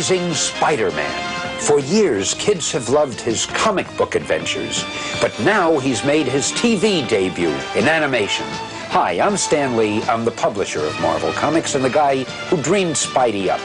Amazing Spider-Man. For years, kids have loved his comic book adventures, but now he's made his TV debut in animation. Hi, I'm Stan Lee. I'm the publisher of Marvel Comics and the guy who dreamed Spidey up.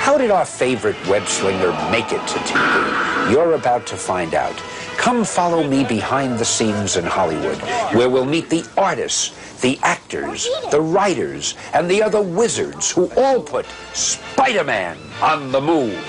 How did our favorite web slinger make it to TV? You're about to find out. Come follow me behind the scenes in Hollywood, where we'll meet the artists, the actors, the writers, and the other wizards who all put Spider-Man on the move.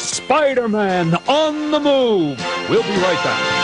Spider-Man on the move. We'll be right back.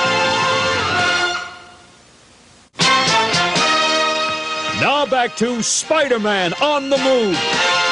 Now back to Spider-Man on the move.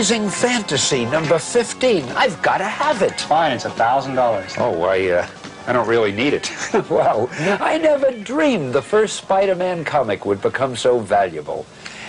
Amazing fantasy number 15. I've got to have it. Fine, it's a thousand dollars. Oh, I, uh, I don't really need it. wow, I never dreamed the first Spider-Man comic would become so valuable.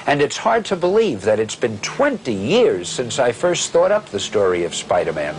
And it's hard to believe that it's been 20 years since I first thought up the story of Spider-Man.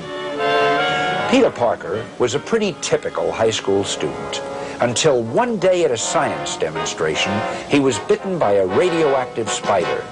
Peter Parker was a pretty typical high school student until one day at a science demonstration, he was bitten by a radioactive spider.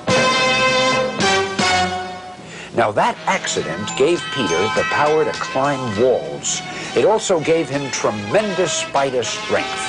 Now that accident gave Peter the power to climb walls. It also gave him tremendous spider strength.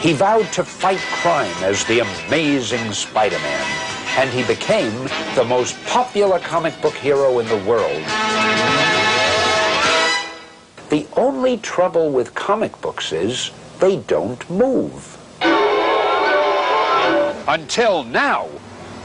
He vowed to fight crime as the amazing Spider-Man, and he became the most popular comic book hero in the world. The only trouble with comic books is they don't move. Until now.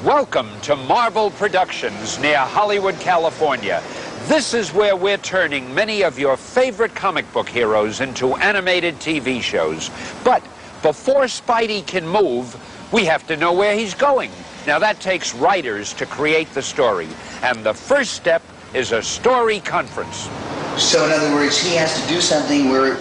Welcome to Marvel Productions near Hollywood, California. This is where we're turning many of your favorite comic book heroes into animated TV shows. But before Spidey can move, we have to know where he's going. Now that takes writers to create the story. And the first step is a story conference. So in other words, he has to do something where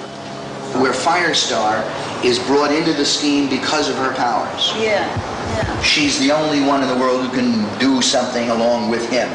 where Firestar is brought into the scheme because of her powers. Yeah, yeah. She's the only one in the world who can do something along with him.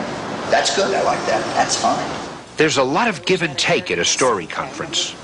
That's good. I like that. That's fine. There's a lot of give and take at a story conference.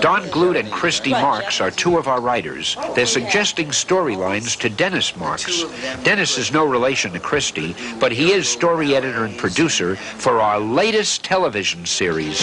Don Glut and Christy Marx are two of our writers. They're oh, suggesting storylines to Dennis Marks. Dennis is no relation to Christy, but he is story editor and producer for our latest television series.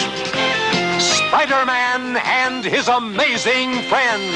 Spider-Man and his amazing friends,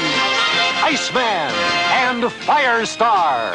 Iceman and Firestar.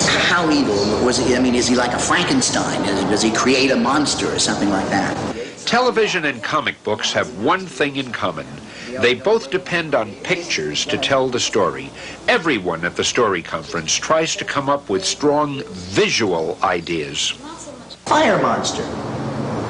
How evil was he? I mean, is he like a Frankenstein? Does, does he create a monster or something like that? Television and comic books have one thing in common. They both depend on pictures to tell the story. Everyone at the story conference tries to come up with strong visual ideas. Fire monster.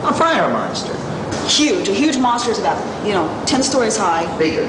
A fire monster. Huge. A huge monster is about, you know, 10 stories high. Bigger.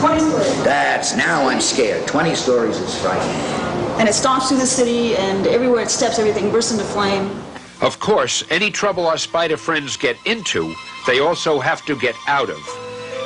20 stories. That's now I'm scared. 20 stories is frightening. And it stomps through the city, and everywhere it steps, everything bursts into flame. Of course, any trouble our spider friends get into, they also have to get out of.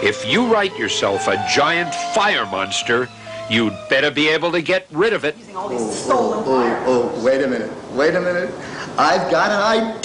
If you write yourself a giant fire monster, you'd better be able to get rid of it. Using all these stolen fire. Oh, oh, oh, oh, wait a minute. Wait a minute. I've got an idea.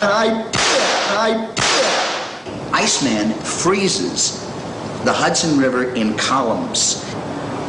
An idea. An idea. Iceman freezes the Hudson River in columns.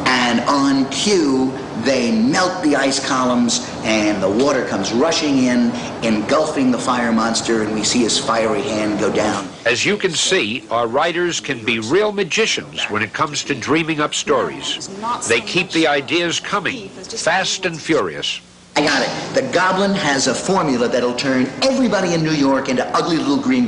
And on cue, they melt the ice columns and the water comes rushing in, engulfing the fire monster, and we see his fiery hand go down. As you can see, our writers can be real magicians when it comes to dreaming up stories. They keep the ideas coming, fast and furious. I got it. The goblin has a formula that'll turn everybody in New York into ugly little green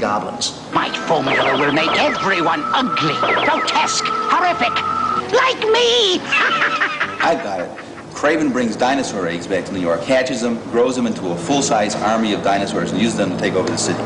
goblins. My formula will make everyone ugly, grotesque, horrific, like me. I got it. Kraven brings dinosaur eggs back to New York, hatches them, grows them into a full-size army of dinosaurs, and uses them to take over the city.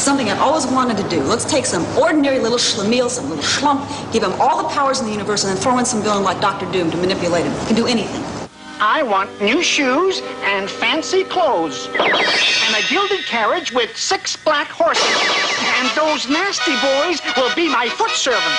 Something I've always wanted to do. Let's take some ordinary little schlemiel, some little schlump, give him all the powers in the universe, and then throw in some villain like Doctor Doom to manipulate him. He can do anything. I want new shoes and fancy clothes. And a gilded carriage with six black horses. And those nasty boys will be my foot servants.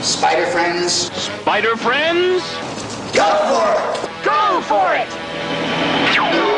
Spider friends, Spider friends? go for it! Go for it!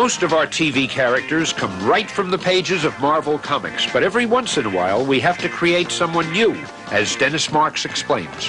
Most of our TV characters come right from the pages of Marvel Comics, but every once in a while we have to create someone new, as Dennis Marks explains.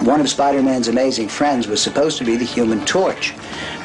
One of Spider-Man's amazing friends was supposed to be the Human Torch.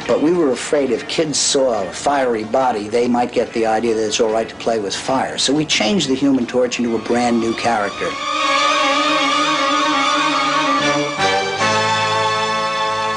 But we were afraid if kids saw a fiery body, they might get the idea that it's all right to play with fire. So we changed the Human Torch into a brand new character.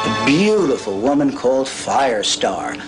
A beautiful woman called Firestar.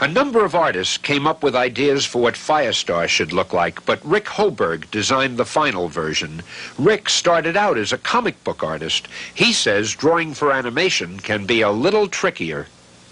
A number of artists came up with ideas for what Firestar should look like, but Rick Hoberg designed the final version. Rick started out as a comic book artist. He says drawing for animation can be a little trickier.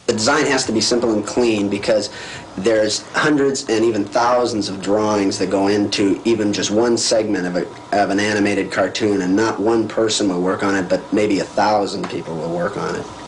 The design has to be simple and clean because there's hundreds and even thousands of drawings that go into even just one segment of, a, of an animated cartoon, and not one person will work on it, but maybe a thousand people will work on it.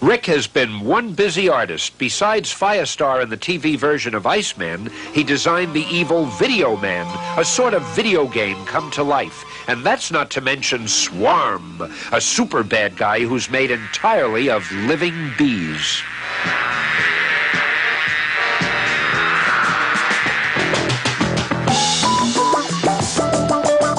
Rick has been one busy artist. Besides Firestar and the TV version of Iceman, he designed the evil Video Man, a sort of video game come to life. And that's not to mention Swarm, a super bad guy who's made entirely of living bees.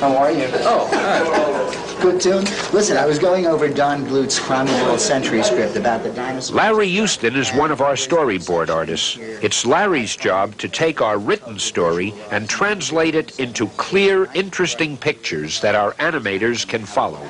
How are you? Oh, good tune. Listen, I was going over Don Glut's Crime of the World Century script about the dinosaurs. Larry Houston is one of our storyboard artists. It's Larry's job to take our written story and translate it into clear, interesting pictures that our animators can follow.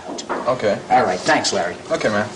Okay. All right, thanks, Larry. Okay, man.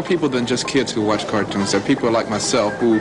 More people than just kids who watch cartoons. There are people like myself who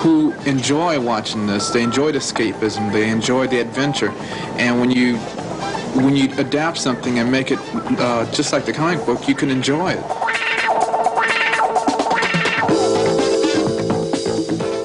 who enjoy watching this. They enjoy the escapism. They enjoy the adventure. And when you when you adapt something and make it uh, just like the comic book, you can enjoy it.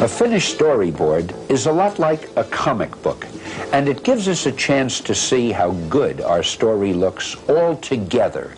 A finished storyboard is a lot like a comic book, and it gives us a chance to see how good our story looks all together,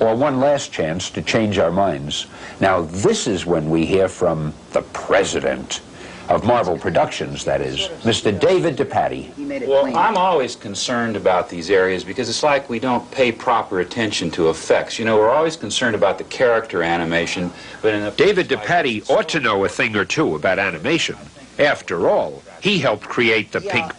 or one last chance to change our minds. Now, this is when we hear from the president of Marvel Productions, that is, Mr. David DePatie. He made it Well. I'm always concerned about these areas because it's like we don't pay proper attention to effects. You know, we're always concerned about the character animation, but in the David DePatie ought to know a thing or two about animation. After all, he helped create the Pink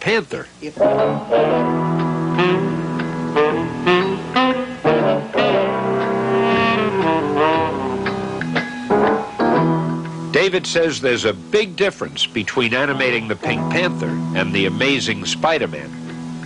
Panther. David says there's a big difference between animating the Pink Panther and the Amazing Spider-Man.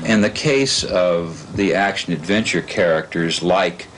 In the case of the action adventure characters like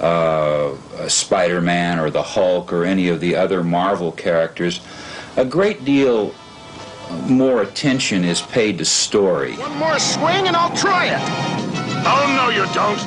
uh, Spider-Man or the Hulk or any of the other Marvel characters, a great deal more attention is paid to story. One more swing and I'll try it. Oh, no, you don't.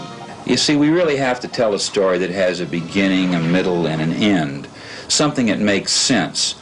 You see, we really have to tell a story that has a beginning, a middle, and an end, something that makes sense.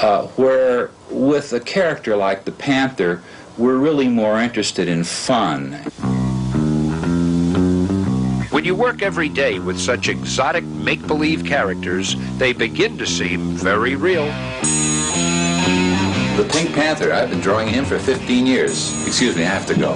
Uh, where with a character like the Panther, we're really more interested in fun. When you work every day with such exotic make-believe characters, they begin to seem very real. The Pink Panther, I've been drawing him for 15 years. Excuse me, I have to go.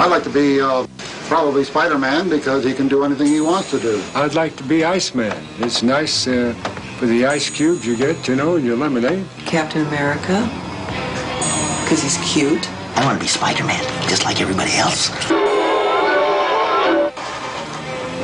I'd like to be uh, probably Spider-Man because he can do anything he wants to do. I'd like to be Iceman. It's nice uh, for the ice cubes you get, you know, in your lemonade. Captain America, because he's cute. I want to be Spider-Man, just like everybody else.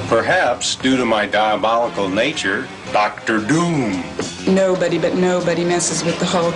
Perhaps, due to my diabolical nature, Doctor Doom. Nobody but nobody messes with the Hulk.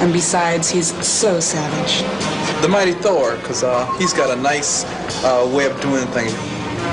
And besides, he's so savage the mighty Thor, because uh, he's got a nice uh, way of doing things.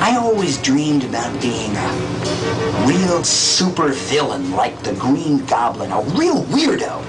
I always dreamed about being a real super villain like the Green Goblin, a real weirdo.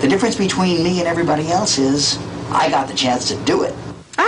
The difference between me and everybody else is I got the chance to do it.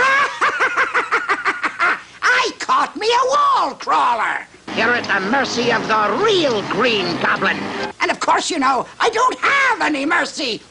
I caught me a wall crawler! You're at the mercy of the real Green Goblin. And of course, you know, I don't have any mercy.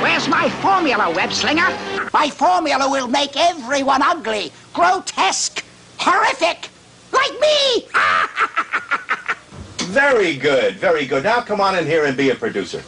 Where's my formula, web slinger? My formula will make everyone ugly, grotesque, horrific, like me. Very good, very good. Now come on in here and be a producer.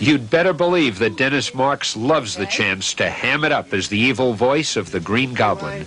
You'd better believe that Dennis Marks loves the chance to ham it up as the evil voice of the Green Goblin.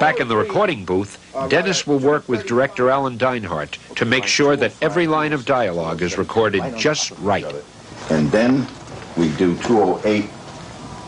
Back in the recording booth, Dennis will work with director Alan Dinehart to make sure that every line of dialogue is recorded just right. And then we do 208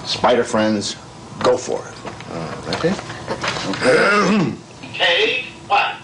Spider Friends, go for it. Uh, okay? Take one.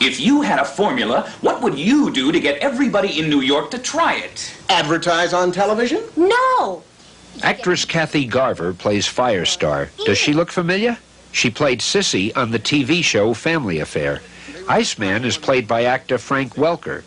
If you had a formula, what would you do to get everybody in New York to try it? Advertise on television? No! Actress Kathy Garver plays Firestar. Does she look familiar? She played Sissy on the TV show Family Affair. Iceman is played by actor Frank Welker.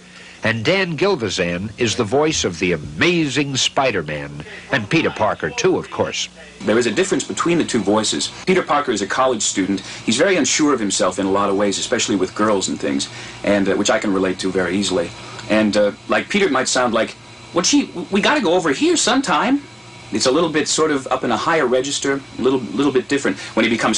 And Dan Gilvezan is the voice of the amazing Spider-Man. And Peter Parker, too, of course. There is a difference between the two voices. Peter Parker is a college student. He's very unsure of himself in a lot of ways, especially with girls and things, and uh, which I can relate to very easily. And uh, like Peter it might sound like, well, gee, we got to go over here sometime. It's a little bit sort of up in a higher register, a little, little bit different. When he becomes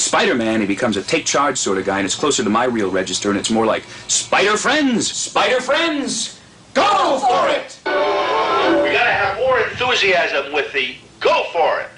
Spider-Man, he becomes a take charge sort of guy, and it's closer to my real register, and it's more like Spider Friends, Spider Friends, go for it. We gotta have more enthusiasm with the go for it.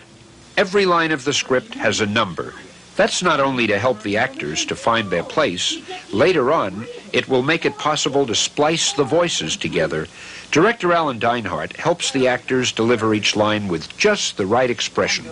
Every line of the script has a number. That's not only to help the actors to find their place. Later on, it will make it possible to splice the voices together. Director Alan Dinehart helps the actors deliver each line with just the right expression.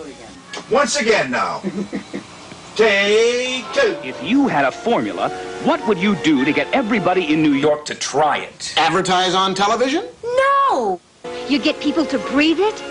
Once again now. Take two. If you had a formula, what would you do to get everybody in New York to try it? Advertise on television? No! You get people to breathe it,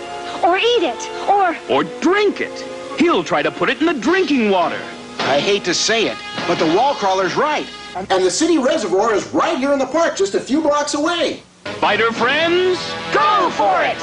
or eat it, or... Or drink it. He'll try to put it in the drinking water. I hate to say it, but the wall crawler's right. And the city reservoir is right here in the park, just a few blocks away. Spider friends, go for it!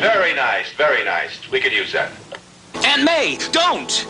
Very nice, very nice. We could use that. And May, don't!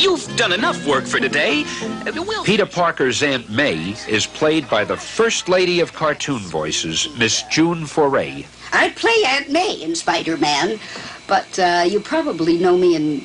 You've done enough work for today. Uh, We'll Peter Parker's Aunt May is played by the First Lady of Cartoon Voices, Miss June Foray. I'd play Aunt May in Spider-Man, but uh, you probably know me in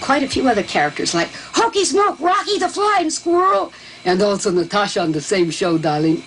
quite a few other characters like Hokey Smoke, Rocky the Flying Squirrel, and also Natasha on the same show, darling.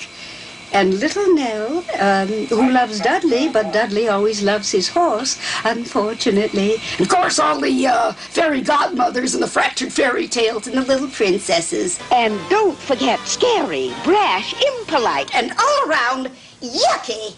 And little Nell, um, who loves Dudley, but Dudley always loves his horse, unfortunately. Of course, all the uh, fairy godmothers and the fractured fairy tales and the little princesses. And don't forget scary, brash, impolite, And all around, yucky.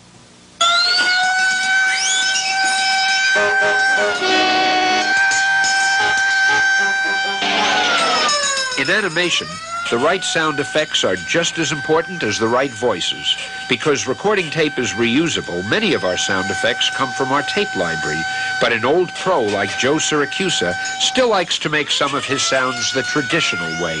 In animation, the right sound effects are just as important as the right voices. Because recording tape is reusable, many of our sound effects come from our tape library. But an old pro like Joe Siracusa still likes to make some of his sounds the traditional way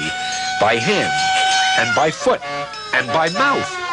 by hand, and by foot, and by mouth.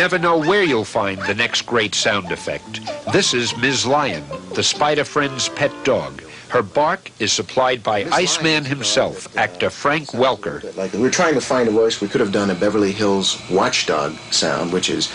Never know where you'll find the next great sound effect. This is Ms. Lion, the Spider Friend's pet dog. Her bark is supplied by Iceman himself, actor Frank Welker. Like we were trying to find a voice. We could have done a Beverly Hills watchdog sound, which is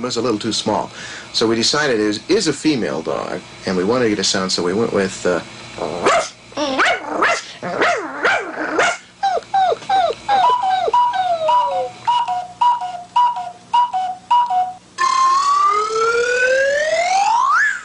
was a little too small. So we decided it is, is a female dog, and we wanted to get a sound, so we went with. Uh,